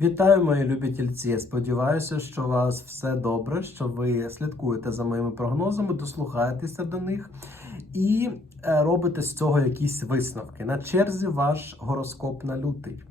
Вітаю, мої любі тільці. Сподіваюся, що у вас все добре, що ви слідкуєте за моїми прогнозами, дослухаєтеся до них і е, робите з цього якісь висновки. На черзі ваш гороскоп на лютий.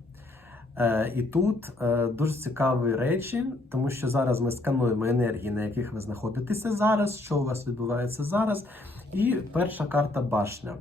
Е, І тут е, дуже цікаві речі, тому що зараз ми скануємо енергії, на яких ви знаходитеся зараз, що у вас відбувається зараз. І перша карта башня.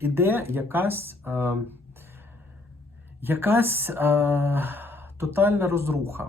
Іде якась. Е, Якась е, тотальна розруха.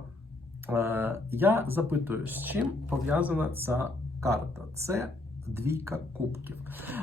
Е, я запитую, з чим пов'язана ця карта? Це двійка кубків.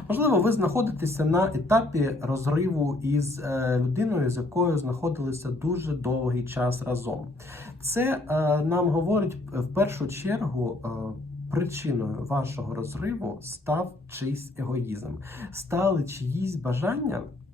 Можливо, ви знаходитеся на етапі розриву із е, людиною, з якою знаходилися дуже довгий час разом. Це е, нам говорить в першу чергу. Е, Причиною вашого розриву став чийсь егоїзм, стали чиїсь бажання, е,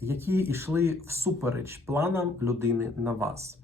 які йшли всупереч планам людини на вас.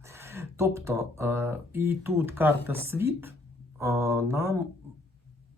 Тобто, е, і тут карта світ е, нам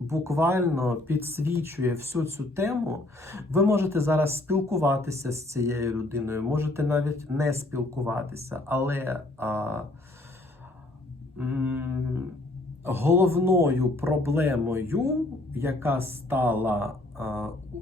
буквально підсвічує всю цю тему. Ви можете зараз спілкуватися з цією людиною, можете навіть не спілкуватися, але. е, Головною проблемою, яка стала,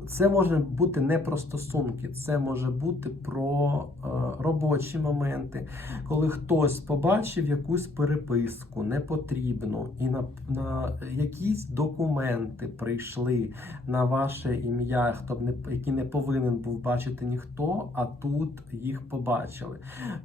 це може бути не про стосунки, це може бути про е, робочі моменти, коли хтось побачив якусь переписку непотрібну, і на, на якісь документи прийшли на ваше ім'я, хто б не які не повинен був бачити ніхто, а тут їх побачили.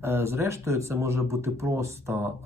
Е, Зрештою, це може бути просто.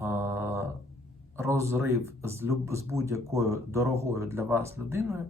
розрив з, з будь-якою дорогою для вас людиною,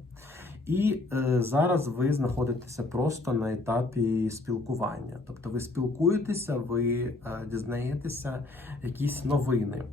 і е, зараз ви знаходитеся просто на етапі спілкування. Тобто ви спілкуєтеся, ви е, дізнаєтеся якісь новини.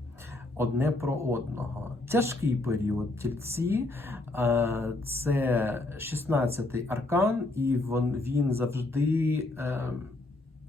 Одне про одного. Тяжкий період тільці е, це 16-й аркан, і він, він завжди, е,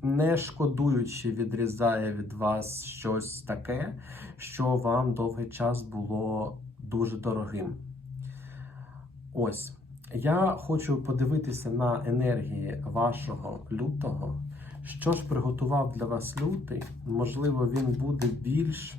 не шкодуючи, відрізає від вас щось таке, що вам довгий час було дуже дорогим. Ось. Я хочу подивитися на енергії вашого лютого. Що ж приготував для вас лютий? Можливо, він буде більш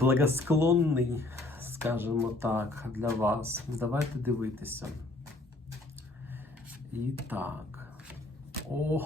благосклонний, скажімо так, для вас. Давайте дивитися. І так. О,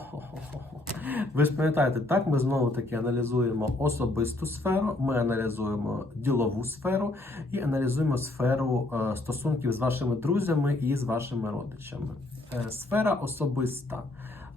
ви ж пам'ятаєте, так ми знову таки аналізуємо особисту сферу, ми аналізуємо ділову сферу і аналізуємо сферу е, стосунків з вашими друзями і з вашими родичами. Е, Сфера особиста,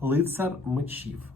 лицар мечів.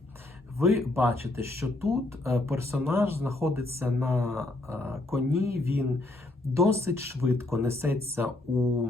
Ви бачите, що тут е, персонаж знаходиться на коні, він досить швидко несеться у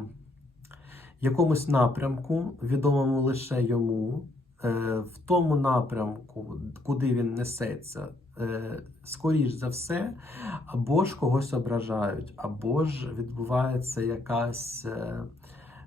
якомусь напрямку, відомому лише йому. Е, В тому напрямку, куди він несеться, е, скоріш за все, або ж когось ображають, або ж відбувається якась е,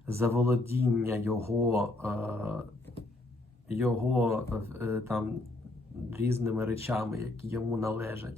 заволодіння його, його там різними речами, які йому належать.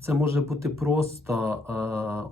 Це може бути просто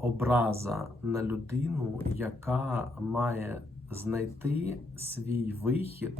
образа на людину, яка має знайти свій вихід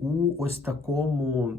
у ось такому.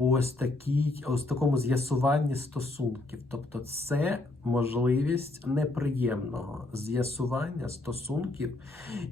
Ось такій, ось такому з'ясуванні стосунків. Тобто, це можливість неприємного з'ясування стосунків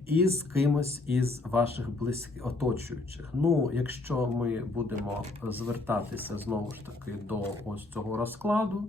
із кимось із ваших близьких оточуючих. Ну, якщо ми будемо звертатися знову ж таки до ось цього розкладу,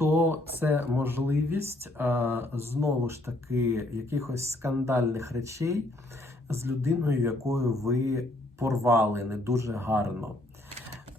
то це можливість знову ж таки якихось скандальних речей з людиною, якою ви порвали не дуже гарно.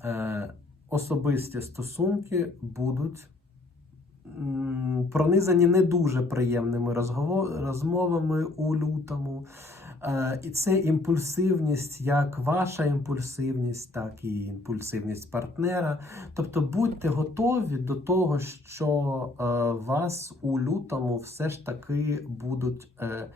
Е, особисті стосунки будуть пронизані не дуже приємними розмовами у лютому. Е, І це імпульсивність, як ваша імпульсивність, так і імпульсивність партнера. Тобто будьте готові до того, що е, вас у лютому все ж таки будуть е,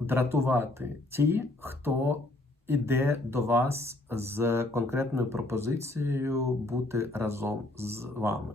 дратувати ті, хто іде до вас з конкретною пропозицією бути разом з вами.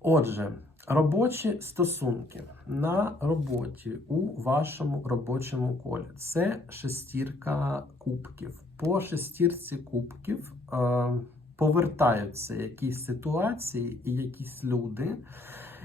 Отже, Робочі стосунки на роботі у вашому робочому колі. Це шестірка кубків. По шестірці кубків е, повертаються якісь ситуації і якісь люди,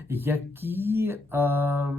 які е,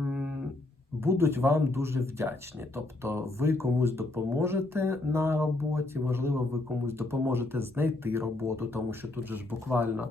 будуть вам дуже вдячні. Тобто, ви комусь допоможете на роботі, можливо, ви комусь допоможете знайти роботу, тому що тут же ж буквально.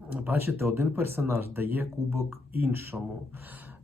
Бачите, один персонаж дає кубок іншому.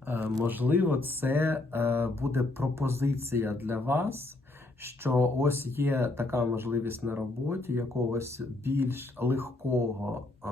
Е, можливо, це е, буде пропозиція для вас, що ось є така можливість на роботі якогось більш легкого е,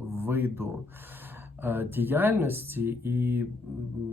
виду діяльності, і,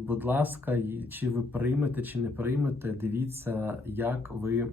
будь ласка, чи ви приймете, чи не приймете, дивіться, як ви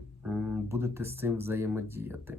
будете з цим взаємодіяти.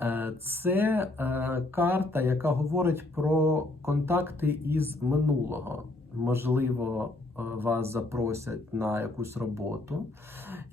Е, Це е, карта, яка говорить про контакти із минулого. Можливо, е, вас запросять на якусь роботу,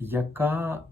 яка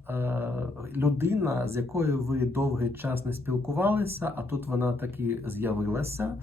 людина, з якою ви довгий час не спілкувалися, а тут вона таки з'явилася,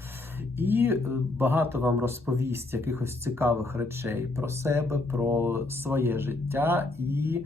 і багато вам розповість якихось цікавих речей про себе, про своє життя і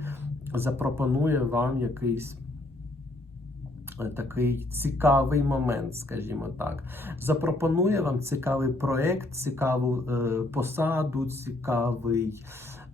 запропонує вам якийсь такий цікавий момент, скажімо так. Запропонує вам цікавий проект, цікаву е, посаду, цікавий.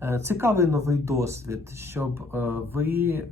е, Цікавий новий досвід, щоб е, ви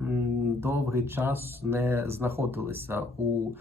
довгий час не знаходилися у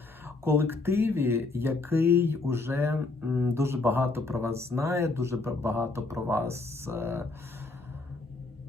колективі, який уже дуже багато про вас знає, дуже багато про вас е,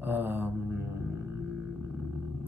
ем,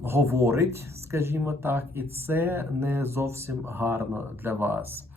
говорить, скажімо так, і це не зовсім гарно для вас.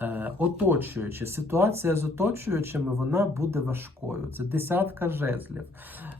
Е, Оточуючи, ситуація з оточуючими вона буде важкою. Це десятка жезлів.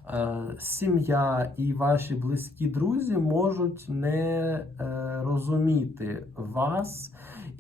Е, Сім'я і ваші близькі друзі можуть не е, розуміти вас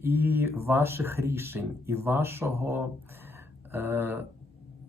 і ваших рішень, і вашого.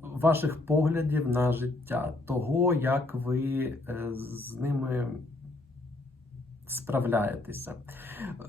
Ваших поглядів на життя, того, як ви з ними справляєтеся.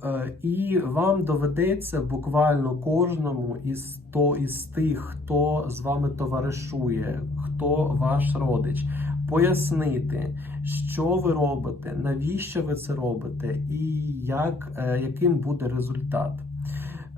Е, І вам доведеться буквально кожному із то із тих, хто з вами товаришує, хто ваш родич, пояснити, що ви робите, навіщо ви це робите, і як, е, яким буде результат.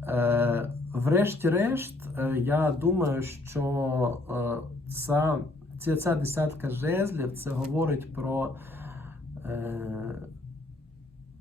Е, Врешті-решт, я думаю, що ця, ця, десятка жезлів це говорить про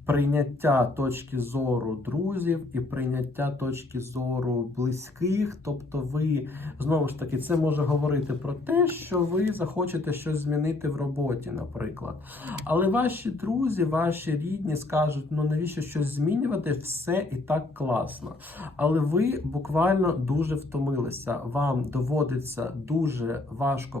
прийняття точки зору друзів і прийняття точки зору близьких. Тобто, ви знову ж таки це може говорити про те, що ви захочете щось змінити в роботі, наприклад. Але ваші друзі, ваші рідні скажуть: ну навіщо щось змінювати? Все і так класно. Але ви буквально дуже втомилися. Вам доводиться дуже важко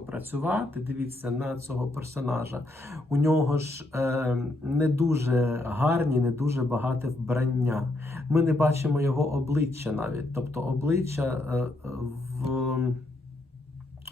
працювати. Дивіться на цього персонажа. У нього ж е, не дуже гарні, не дуже багате вбрання. Ми не бачимо його обличчя навіть. Тобто обличчя е, в.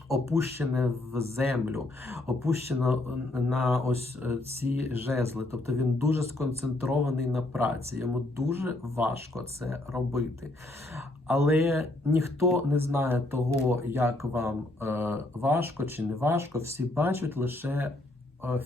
Опущене в землю, опущено на ось е, ці жезли. Тобто він дуже сконцентрований на праці. Йому дуже важко це робити. Але ніхто не знає того, як вам е, важко чи не важко. Всі бачать лише е,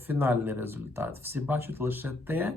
фінальний результат. Всі бачать лише те,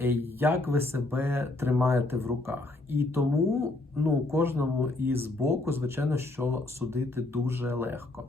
е, як ви себе тримаєте в руках. І тому ну, кожному із боку, звичайно, що судити дуже легко.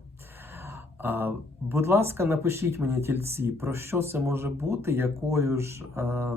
А, будь ласка, напишіть мені тільці, про що це може бути, якою ж. е,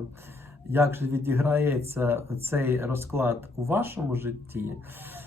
як же відіграється цей розклад у вашому житті, Е,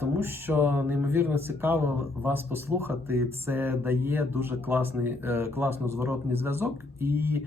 тому що неймовірно цікаво вас послухати. Це дає дуже класний, е, класно зворотний зв'язок і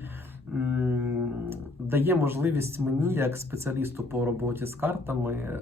дає можливість мені, як спеціалісту по роботі з картами,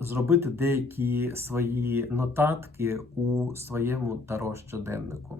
зробити деякі свої нотатки у своєму таро щоденнику.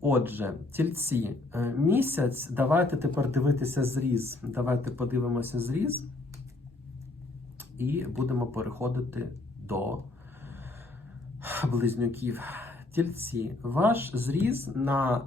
Отже, тільці, е, місяць. Давайте тепер дивитися зріз. Давайте подивимося зріз. І будемо переходити до близнюків. Тільці, ваш зріз на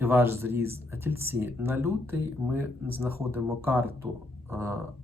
е, ваш зріз тільці на лютий ми знаходимо карту е,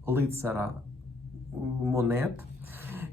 лицара монет.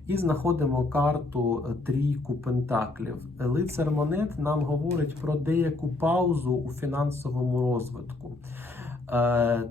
І знаходимо карту трійку пентаклів. Лицар монет нам говорить про деяку паузу у фінансовому розвитку.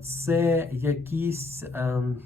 Це якісь ем,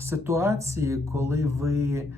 ситуації, коли ви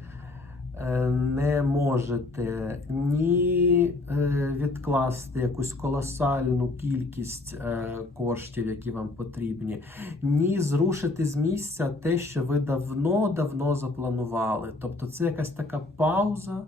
е, не можете ні е, відкласти якусь колосальну кількість е, коштів, які вам потрібні, ні зрушити з місця те, що ви давно-давно запланували. Тобто це якась така пауза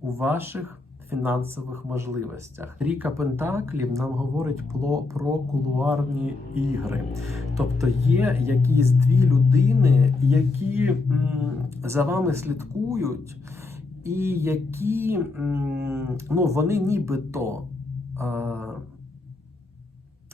у ваших фінансових можливостях. Трійка Пентаклів нам говорить про, кулуарні ігри. Тобто є якісь дві людини, які за вами слідкують, і які ну, вони нібито. Е,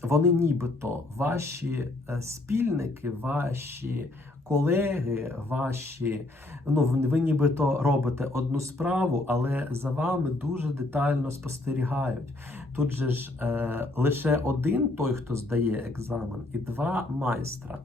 вони нібито ваші е, спільники, ваші колеги, ваші. Ну, ви нібито робите одну справу, але за вами дуже детально спостерігають. Тут же ж е, лише один той, хто здає екзамен, і два майстра.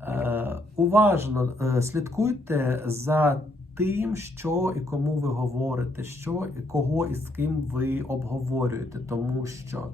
Е, уважно е, слідкуйте за тим, що і кому ви говорите, що і кого і з ким ви обговорюєте, тому що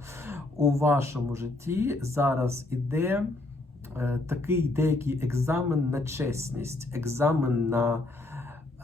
у вашому житті зараз іде такий деякий екзамен на чесність, екзамен на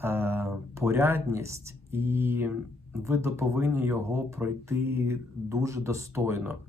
е, порядність, і ви повинні його пройти дуже достойно.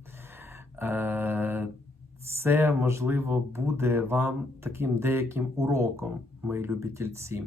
Е, це можливо буде вам таким деяким уроком, мої любі тільці.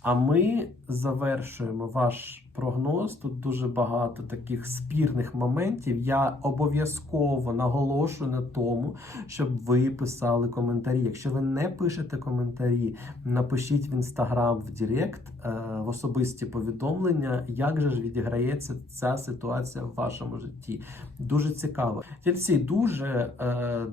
А ми завершуємо ваш прогноз. Тут дуже багато таких спірних моментів. Я обов'язково наголошую на тому, щоб ви писали коментарі. Якщо ви не пишете коментарі, напишіть в інстаграм в Директ, е, в особисті повідомлення, як же ж відіграється ця ситуація в вашому житті. Дуже цікаво. Тільці дуже е,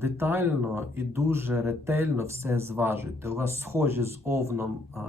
детально і дуже ретельно все зважуйте. У вас схожі з овном. Е,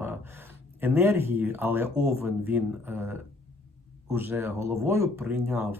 енергії, але овен він е, уже головою прийняв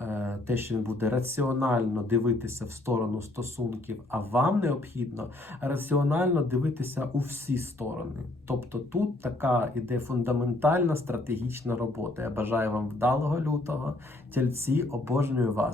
е, те, що він буде раціонально дивитися в сторону стосунків, а вам необхідно раціонально дивитися у всі сторони. Тобто тут така іде фундаментальна стратегічна робота. Я бажаю вам вдалого лютого. Тільці обожнюю вас.